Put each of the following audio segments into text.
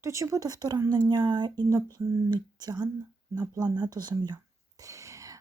То чи буде вторгнення інопланетян на планету Земля?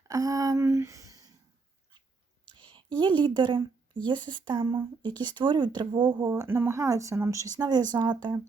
Ем, є лідери, є система, які створюють тривогу, намагаються нам щось нав'язати.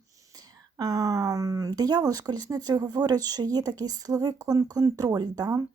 Ем, диявол з колісницею говорить, що є такий силовий кон- контроль, да?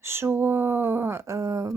що е,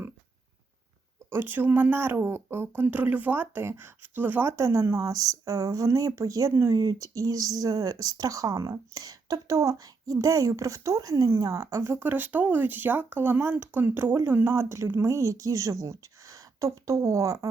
оцю манеру е, контролювати, впливати на нас, е, вони поєднують із страхами. Тобто ідею про вторгнення використовують як елемент контролю над людьми, які живуть. Тобто, е,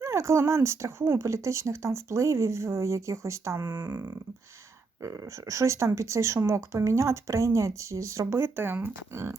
ну, як елемент страху, політичних там впливів, е, якихось там е, щось там під цей шумок поміняти, прийняти, зробити.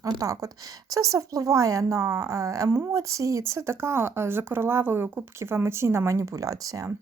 Отак от. Це все впливає на е, емоції, це така е, за королевою кубків емоційна маніпуляція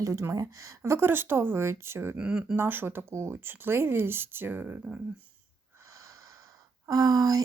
людьми. Використовують е, нашу таку чутливість.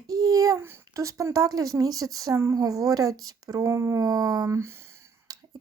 і туз Пентаклів з місяцем говорять про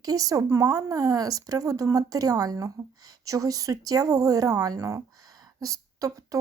якийсь обман е, з приводу матеріального, чогось суттєвого і реального. Тобто,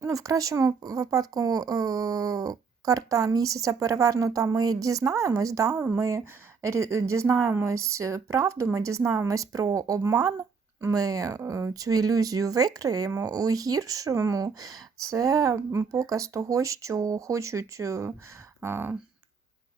ну, в кращому випадку е, карта місяця перевернута, ми дізнаємось, да? ми дізнаємось е, правду, ми дізнаємось про обман, ми цю ілюзію викриємо, у гіршому це показ того, що хочуть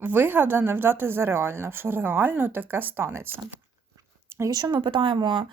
вигадане вдати за реальне, що реально таке станеться. Якщо ми питаємо,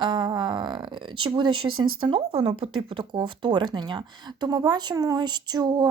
е, чи буде щось інсценовано по типу такого вторгнення, то ми бачимо, що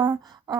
е,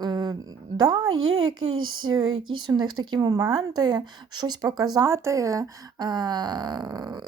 е, да, є якісь, якісь у них такі моменти, щось показати,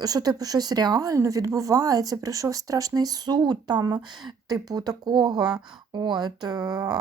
що типу щось реально відбувається, прийшов страшний суд, там, типу такого. От,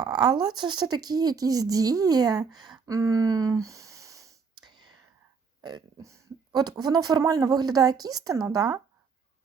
але це все такі якісь дії. От воно формально виглядає як істина, да?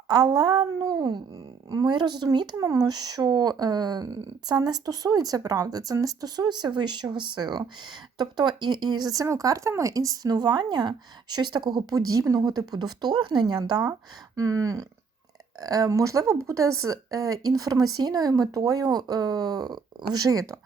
але ну, ми розумітимемо, що е, це не стосується правди, це не стосується вищого силу. Тобто, і, і за цими картами інсценування, щось такого подібного, типу до вторгнення, да? Е, можливо, буде з е, інформаційною метою е, вжито.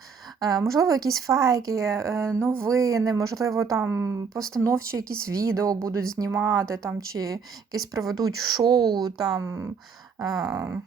Можливо, якісь фейки, новини, можливо, там постановчі якісь відео будуть знімати, там, чи якесь проведуть шоу, там,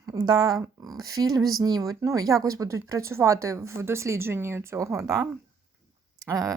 да, фільм знімуть, ну, якось будуть працювати в дослідженні цього, да,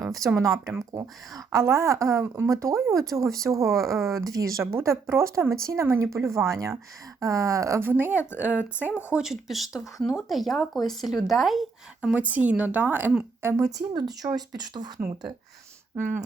в цьому напрямку. Але е, метою цього всього е, двіжа буде просто емоційне маніпулювання. Е, Вони е, цим хочуть підштовхнути якось людей емоційно, да, ем, емоційно до чогось підштовхнути.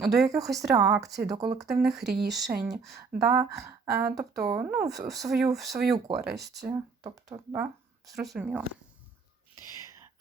До якихось реакцій, до колективних рішень, да? е, тобто ну, в, свою, в свою користь. Тобто, да? зрозуміло.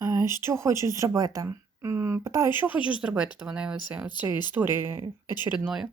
Е, Що хочуть зробити? Питаю, що хочеш зробити? То вони оце, оцією історією очередною.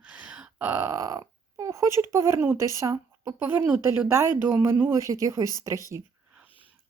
А, ну, Хочуть повернутися, повернути людей до минулих якихось страхів.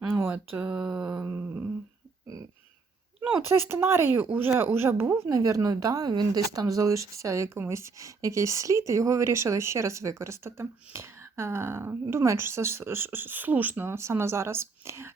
От, ем, ну, цей сценарій уже, уже був, навірно, да? він десь там залишився якимось, якийсь слід, і його вирішили ще раз використати. Е, Думаю, що це слушно саме зараз.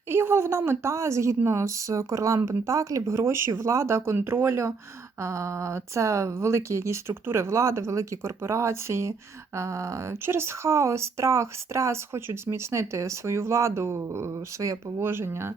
І головна мета, згідно з королем Пентаклів, гроші, влада, контролю. е, Це великі якісь структури влади, великі корпорації. Е, Через хаос, страх, стрес хочуть зміцнити свою владу, своє положення.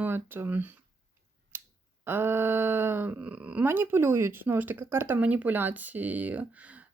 От. Маніпулюють, знову ж таки, карта маніпуляції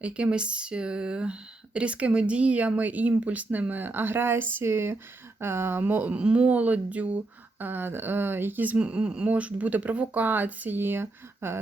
якимись е, різкими діями, імпульсними, агресією, е, молоддю, е, якісь можуть бути провокації,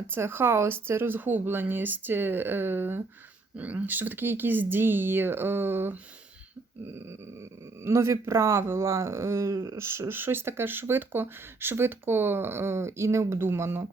це хаос, це розгубленість, швидкі якісь дії. Нові правила, щось таке швидко, швидко і необдумано.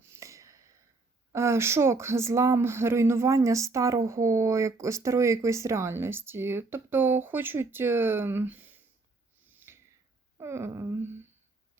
Е, Шок, злам, руйнування старого, старої якоїсь реальності. Тобто хочуть, е, е,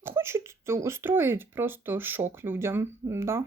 хочуть устроїть просто шок людям. Да?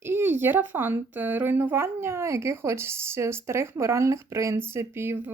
І єрафант, руйнування якихось старих моральних принципів,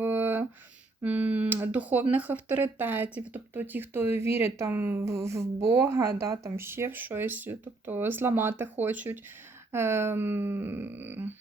духовних авторитетів, тобто ті, хто вірять там в, Бога, да, там ще в щось, тобто зламати хочуть. Ем,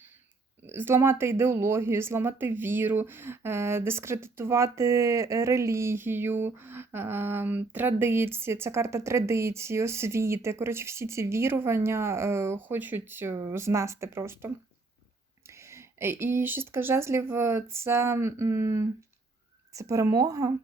Зламати ідеологію, зламати віру, е, дискредитувати релігію, ем, традиції, це карта традиції, освіти. Коротше, всі ці вірування е, хочуть е, знести просто. Е, І шістка жезлів е, це, м, це перемога,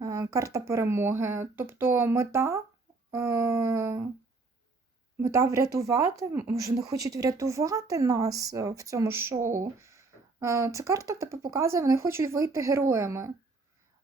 е, карта перемоги. Тобто мета, е, мета врятувати, може, вони хочуть врятувати нас е, в цьому шоу. Ця карта тебе показує, вони хочуть вийти героями,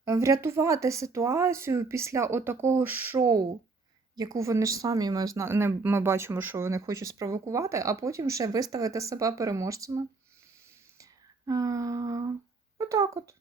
врятувати ситуацію після отакого шоу, яку вони ж самі ми, не, ми бачимо, що вони хочуть спровокувати, а потім ще виставити себе переможцями. А, Отак от.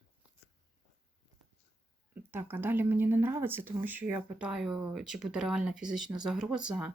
Так, а далі мені не нравиться, тому що я питаю, чи буде реальна фізична загроза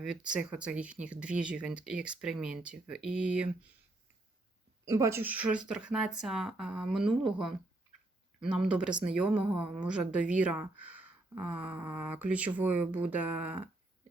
від цих оцих їхніх двіжів і експериментів. І бачу, що щось торкнеться минулого, нам добре знайомого, може, довіра ключовою буде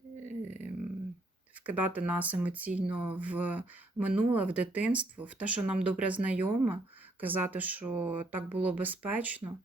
ем, вкидати нас емоційно в минуле, в дитинство, в те, що нам добре знайоме, казати, що так було безпечно.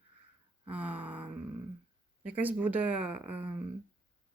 Якась буде ем,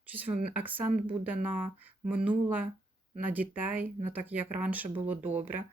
щось акцент буде на минуле, на дітей, на так, як раніше було добре.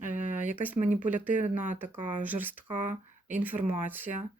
Е, Якась маніпулятивна така жорстка інформація.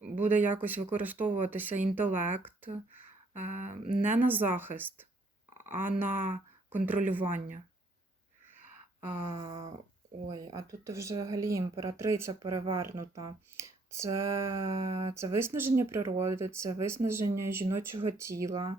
Буде якось використовуватися інтелект е, не на захист, а на контролювання. Ой, а тут взагалі імператриця перевернута. Це, це виснаження природи, це виснаження жіночого тіла,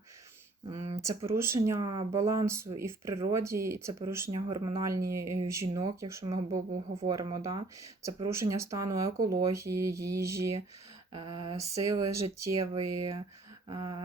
це порушення балансу і в природі, і це порушення гормональні е, жінок, якщо ми говоримо. Да? Це порушення стану екології, їжі, е, сили життєвої, е,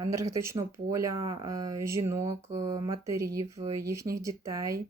енергетичного поля жінок, матерів, їхніх дітей.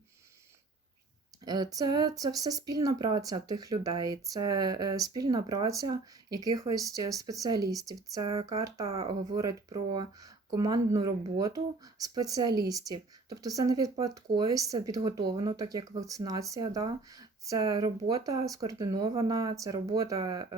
Е, Це, це все спільна праця тих людей, це е, спільна праця якихось е, спеціалістів. Ця карта говорить про командну роботу спеціалістів. Тобто це не випадковість, це підготовлено, так як вакцинація. Да? Це робота скоординована, це робота е,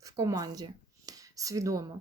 в команді свідомо.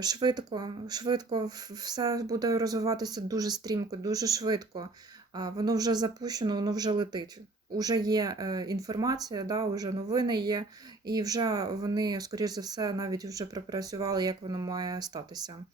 Швидко, швидко все буде розвиватися дуже стрімко, дуже швидко. Воно вже запущено, воно вже летить. Уже є е, інформація, да, вже новини є, і вже вони, скоріш за все, навіть вже пропрацювали, як воно має статися.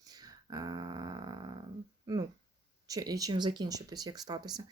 Ну, і чим закінчитись, як статися.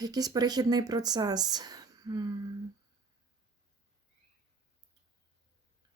Якийсь перехідний процес.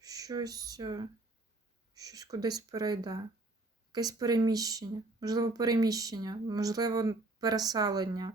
Щось, е, щось кудись перейде. Якесь переміщення, можливо, переміщення, можливо, переселення,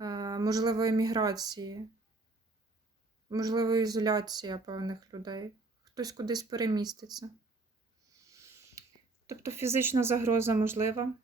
е, можливо, еміграції, можливо, ізоляція певних людей. Хтось кудись переміститься. Тобто фізична загроза можлива.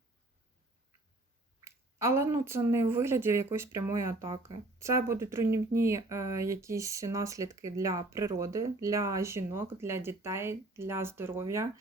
Але ну, це не у вигляді якоїсь прямої атаки. Це будуть руйнівні е, якісь наслідки для природи, для жінок, для дітей, для здоров'я.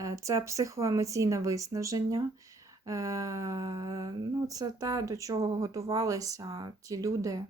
Е, Це психоемоційне виснаження. Е, Ну, це те, до чого готувалися ті люди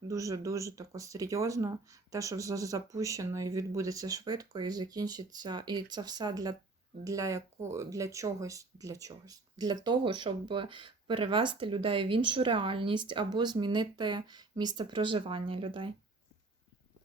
дуже-дуже тако серйозно. Те, що запущено і відбудеться швидко, і закінчиться. І це все для, для, яко, для чогось, для чогось. Для того, щоб перевести людей в іншу реальність або змінити місце проживання людей.